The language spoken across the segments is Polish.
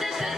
this is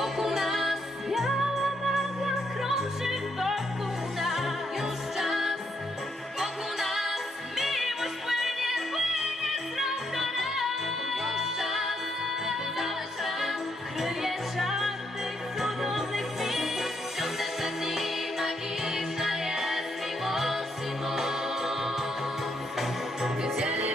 wokół nas. Biała magia krąży wokół nas. Już czas. Wokół nas. Miłość płynie, płynie z do Już czas, cały czas. Kryje czas.